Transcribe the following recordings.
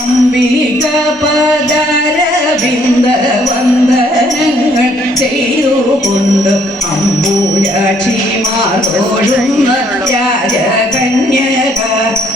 അംബിക പദരവിന്ദ വന്ദനങ്ങൾ ചെയ്തുകൊണ്ട് അമ്പൂരാക്ഷിമാരോഴുന്ന രാജകന്യക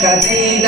കഥയിത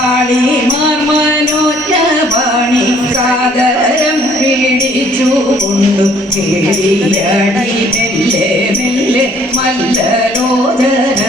ആളിമാർ മനോജ്ഞപാണി സാദരം പിടിച്ചുകൊണ്ടു കേടിയടി മെല്ലെ മെല്ലെ മല്ലലോചന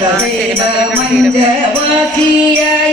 കഥയിത മഞ്ചവാസിയായ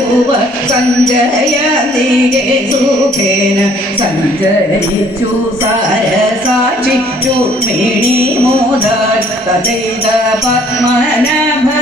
ഭൂവ സഞ്ജയതികെ സുഖേന സഞ്ചരിച്ചു സാരസാക്ഷി രുക്മിണി മോദാൽ കഥയിത പത്മനാഭനാശു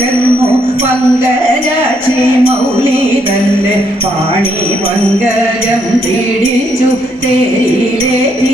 ജന്മു പങ്കജാക്ഷി മൗലിതന്റെ പാണി പങ്കജം പിടിച്ചു തേരിലേക്കിനാൻ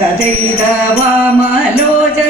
കഥയിത വാമലോചനെ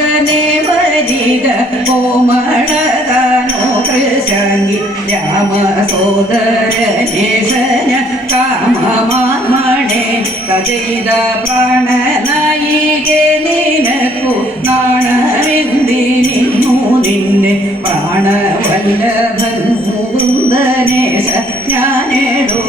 രാമസോദരനേശന കാമമാമണേ കഥയിത പ്രാണനായികെ നിനക്കു നാണമെന്തിനിന്നു നിന്നെ പ്രാണവല്ലഭൻ മുകുന്ദനേശ ഞാനേടു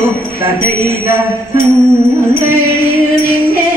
കഥയിത നിന്നെ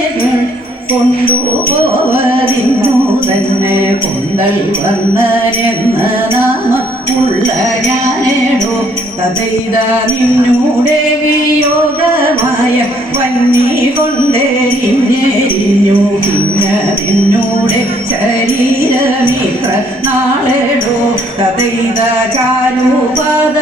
കൊണ്ടുപോവതിന്നു തന്നെ. കൊണ്ടൽ വന്നരെന്ന നാമ ഉള്ള ഞാനേടോ തഥൈത നിന്നൂടെ വിയോഗമായ വന്നി കൊണ്ടേരിഞ്ഞെരിഞ്ഞു പിന്നെ നിന്നൂടെ ശരീരമിത്ര നാളെടോ തഥൈത ചാരുപാദ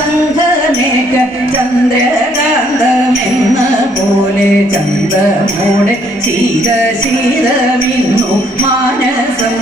സംഘമേക ചന്ദ്രകാന്തമെന്ന പോലെ ചന്ദ്രമോടെ ശീത ശീതമിന്നു മാനസം.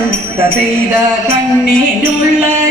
കണ്ണിനുള്ള ജന്മലാഭമിന്നെനിക്കു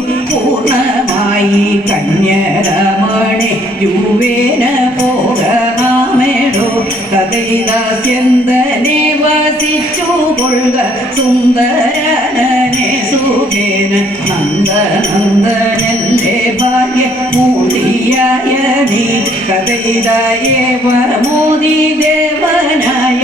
പൂർണമായി കന്യരമണി. യുവേന പോകാമേടോ കഥയിതാസ്യന്തനെ സ്യന്തനെ വസിച്ചു കൊള്ളുക. സുന്ദരനെ സുഖേന. നന്ദനന്ദനന്റെ ഭാഗ്യ മൂതിയായ നീ. കഥയിതായേവ മോദി ദേവനായ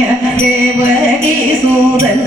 ദേവകി സൂതൻ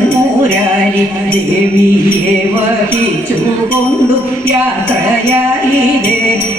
മൂരാരി ദേവിയെ യാത്രയായി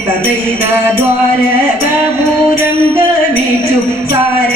കഥയിത ദ്വാരകപൂരം ഗമിച്ചു സാരസാക്ഷിയോടു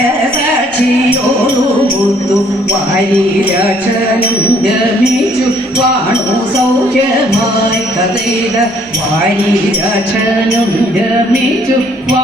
വാരിരക്ഷനും ഗമിച്ചു വാണു സൗഖ്യമായി തഥൈത വാരിരക്ഷനും ഗമിച്ചു വാണു